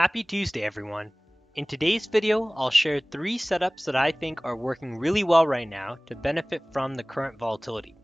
Happy Tuesday everyone! In today's video, I'll share three setups that I think are working really well right now to benefit from the current volatility.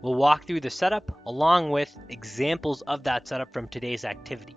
We'll walk through the setup along with examples of that setup from today's activity.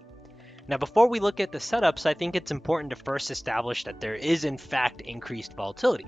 Now before we look at the setups, I think it's important to first establish that there is in fact increased volatility.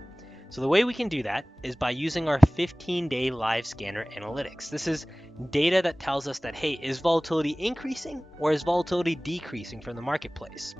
So the way we can do that is by using our 15-day live scanner analytics. This is data that tells us that, hey, is volatility increasing or is volatility decreasing from the marketplace?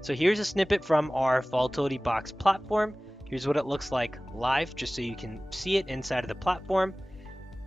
So here's a snippet from our volatility box platform. Here's what it looks like live, just so you can see it inside of the platform.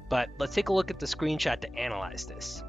But let's take a look at the screenshot to analyze this.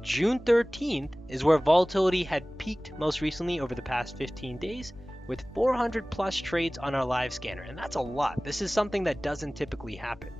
June 13th is where volatility had peaked most recently over the past 15 days, with 400 plus trades on our live scanner, and that's a lot. This is something that doesn't typically happen.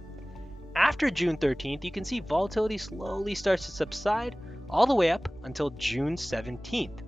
After June 13th, you can see volatility slowly starts to subside all the way up until June 17th.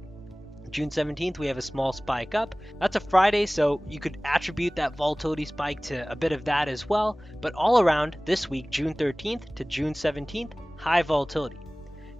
June 17th, we have a small spike up. That's a Friday, so you could attribute that volatility spike to a bit of that as well. But all around this week, June 13th to June 17th, high volatility.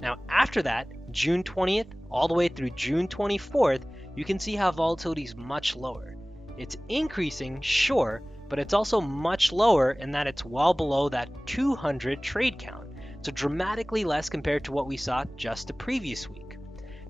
Now, after that, June 20th all the way through June 24th, you can see how volatility is much lower. It's increasing, sure, but it's also much lower in that it's well below that 200 trade count, so dramatically less compared to what we saw just the previous week.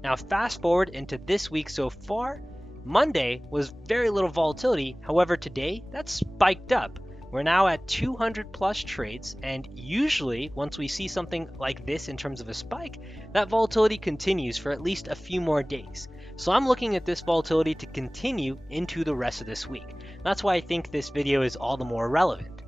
Now, fast forward into this week so far, Monday was very little volatility, however, today that spiked up. We're now at 200 plus trades, and usually, once we see something like this in terms of a spike, that volatility continues for at least a few more days. So I'm looking at this volatility to continue into the rest of this week. That's why I think this video is all the more relevant.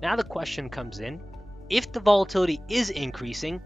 Now the question comes in, if the volatility is increasing,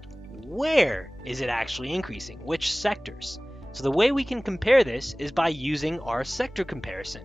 where is it actually increasing? Which sectors? So the way we can compare this is by using our sector comparison.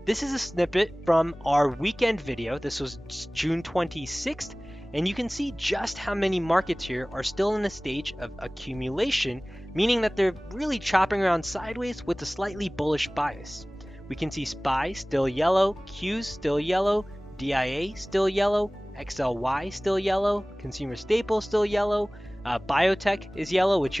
This is a snippet from our weekend video. This was June 26th, and you can see just how many markets here are still in a stage of accumulation meaning that they're really chopping around sideways with a slightly bullish bias. We can see SPY still yellow, Qs still yellow, DIA still yellow, XLY still yellow, Consumer Staples still yellow, uh, Biotech is yellow, which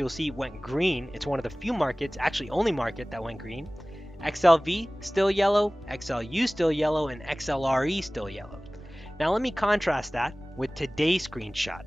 you'll see went green. It's one of the few markets, actually only market that went green. XLV still yellow, XLU still yellow, and XLRE still yellow. Now let me contrast that with today's screenshot.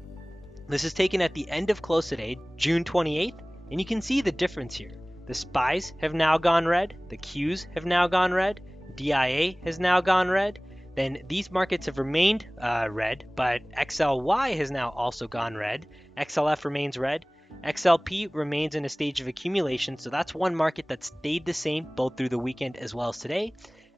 This is taken at the end of close today, June 28th, and you can see the difference here. The spies have now gone red, the Qs have now gone red, DIA has now gone red, then these markets have remained uh, red, but XLY has now also gone red, XLF remains red, XLP remains in a stage of accumulation, so that's one market that stayed the same both through the weekend as well as today.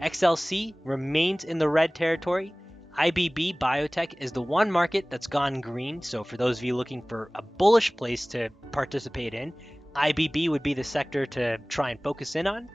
XLC remains in the red territory, IBB Biotech is the one market that's gone green. So for those of you looking for a bullish place to participate in, IBB would be the sector to try and focus in on.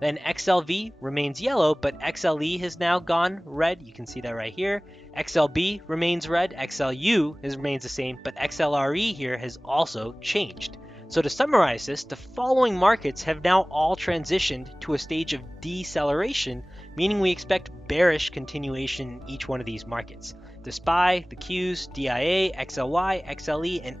Then XLV remains yellow, but XLE has now gone red. You can see that right here. XLB remains red. XLU remains the same, but XLRE here has also changed. So to summarize this, the following markets have now all transitioned to a stage of deceleration meaning we expect bearish continuation in each one of these markets. The SPY, the Qs, DIA, XLY, XLE, and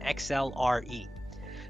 XLRE.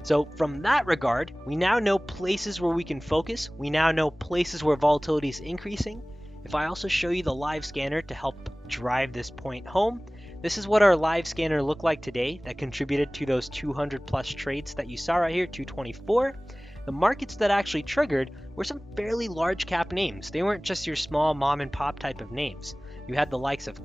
So from that regard, we now know places where we can focus. We now know places where volatility is increasing. If I also show you the live scanner to help drive this point home, this is what our live scanner looked like today that contributed to those 200 plus trades that you saw right here, 224. The markets that actually triggered were some fairly large cap names. They weren't just your small mom and pop type of names. You had the likes of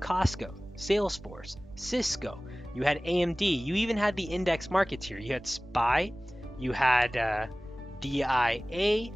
Costco, Salesforce, Cisco, you had AMD, you even had the index markets here. You had SPY, you had uh, DIA,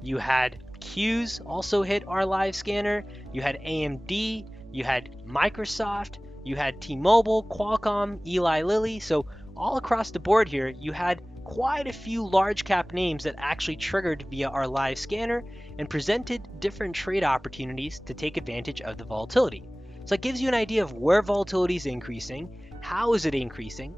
you had Qs also hit our live scanner, you had AMD, you had Microsoft, you had T-Mobile, Qualcomm, Eli Lilly. So all across the board here, you had quite a few large cap names that actually triggered via our live scanner and presented different trade opportunities to take advantage of the volatility. So it gives you an idea of where volatility is increasing, how is it increasing.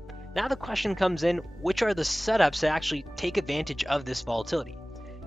Now the question comes in, which are the setups that actually take advantage of this volatility?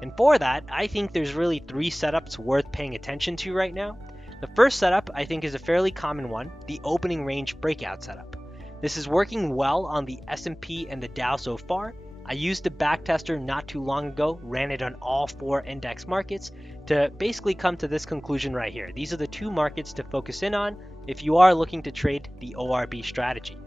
And for that, I think there's really three setups worth paying attention to right now. The first setup I think is a fairly common one, the opening range breakout setup. This is working well on the S&P and the Dow so far, I used the backtester not too long ago, ran it on all four index markets to basically come to this conclusion right here. These are the two markets to focus in on if you are looking to trade the ORB strategy.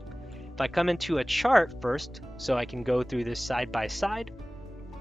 If I come into a chart first, so I can go through this side by side,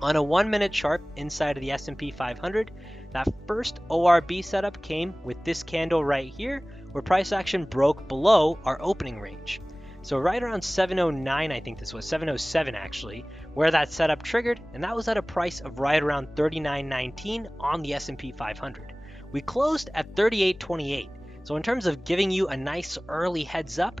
on a one minute chart inside of the S&P 500, that first ORB setup came with this candle right here, where price action broke below our opening range. So right around 709, I think this was 707 actually, where that setup triggered, and that was at a price of right around 39.19 on the S&P 500. We closed at 38.28. So in terms of giving you a nice early heads up,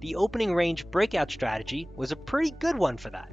the opening range breakout strategy was a pretty good one for that.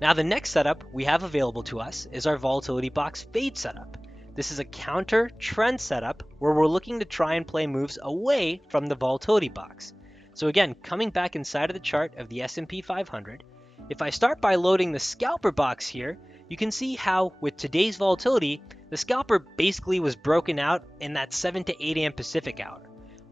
Now the next setup we have available to us is our volatility box fade setup. This is a counter trend setup where we're looking to try and play moves away from the volatility box. So again, coming back inside of the chart of the S&P 500, if I start by loading the scalper box here, you can see how with today's volatility, the scalper basically was broken out in that 7 to 8 a.m. Pacific hour.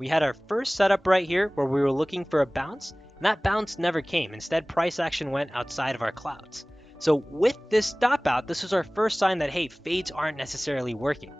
We had our first setup right here where we were looking for a bounce, and that bounce never came. Instead, price action went outside of our clouds. So with this stop out, this was our first sign that, hey, fades aren't necessarily working.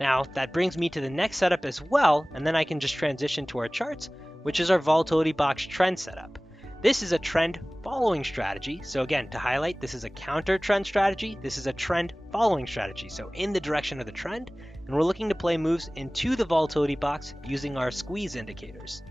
Now, that brings me to the next setup as well, and then I can just transition to our charts which is our volatility box trend setup. This is a trend following strategy. So again, to highlight, this is a counter trend strategy. This is a trend following strategy. So in the direction of the trend, and we're looking to play moves into the volatility box using our squeeze indicators.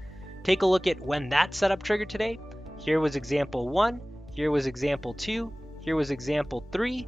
Take a look at when that setup triggered today. Here was example one, here was example two, here was example three,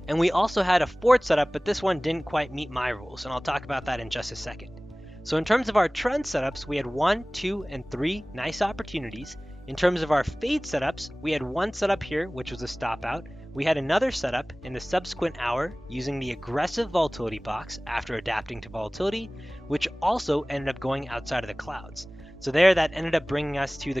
and we also had a fourth setup, but this one didn't quite meet my rules, and I'll talk about that in just a second. So in terms of our trend setups, we had one, two, and three nice opportunities. In terms of our fade setups, we had one setup here, which was a stop out. We had another setup in the subsequent hour using the aggressive volatility box after adapting to volatility, which also ended up going outside of the clouds. So there, that ended up bringing us to the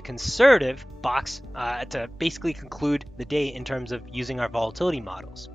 conservative box uh, to basically conclude the day in terms of using our volatility models.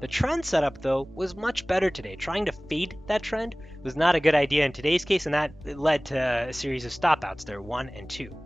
The trend setup, though, was much better today. Trying to fade that trend was not a good idea in today's case, and that led to a series of stopouts there, one and two.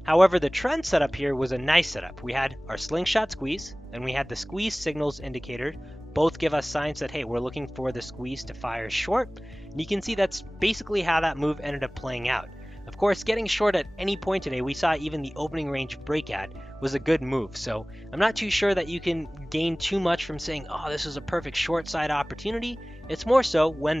However, the trend setup here was a nice setup. We had our slingshot squeeze, and we had the squeeze signals indicator. Both give us signs that, hey, we're looking for the squeeze to fire short. And you can see that's basically how that move ended up playing out. Of course, getting short at any point today, we saw even the opening range breakout was a good move. So I'm not too sure that you can gain too much from saying, oh, this is a perfect short side opportunity. It's more so when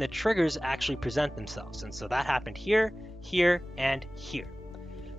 the triggers actually present themselves. And so that happened here, here, and here.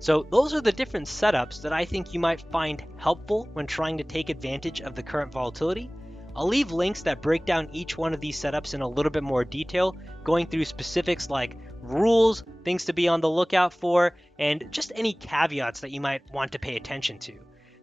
So those are the different setups that I think you might find helpful when trying to take advantage of the current volatility. I'll leave links that break down each one of these setups in a little bit more detail, going through specifics like rules, things to be on the lookout for, and just any caveats that you might want to pay attention to.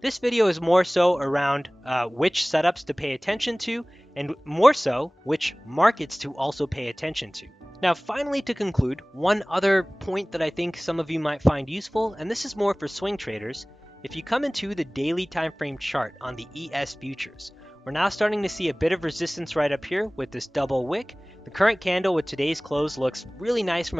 This video is more so around uh, which setups to pay attention to, and more so, which markets to also pay attention to. Now finally to conclude, one other point that I think some of you might find useful, and this is more for swing traders, if you come into the daily time frame chart on the ES futures, we're now starting to see a bit of resistance right up here with this double wick. The current candle with today's close looks really nice from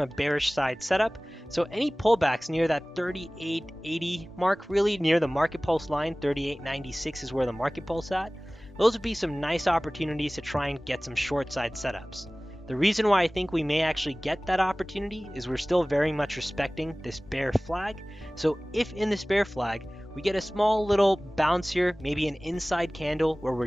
a bearish side setup, so any pullbacks near that 38.80 mark, really near the market pulse line, 38.96 is where the market pulse at, those would be some nice opportunities to try and get some short side setups. The reason why I think we may actually get that opportunity is we're still very much respecting this bear flag. So if in this bear flag, we get a small little bounce here, maybe an inside candle where we're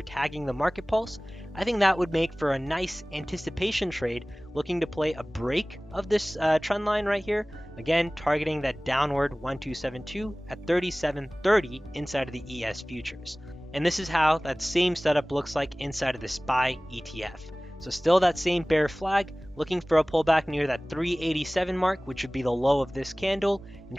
tagging the market pulse, I think that would make for a nice anticipation trade looking to play a break of this uh, trend line right here. Again, targeting that downward 1272 at 3730 inside of the ES futures. And this is how that same setup looks like inside of the SPY ETF. So still that same bear flag, looking for a pullback near that 387 mark, which would be the low of this candle, and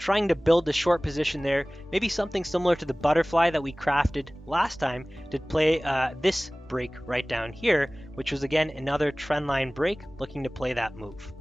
trying to build a short position there, maybe something similar to the butterfly that we crafted last time to play uh, this break right down here, which was again another trendline break, looking to play that move.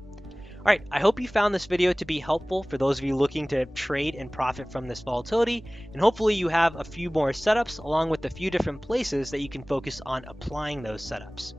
Alright, I hope you found this video to be helpful for those of you looking to trade and profit from this volatility, and hopefully you have a few more setups along with a few different places that you can focus on applying those setups.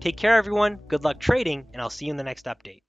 Take care everyone, good luck trading, and I'll see you in the next update.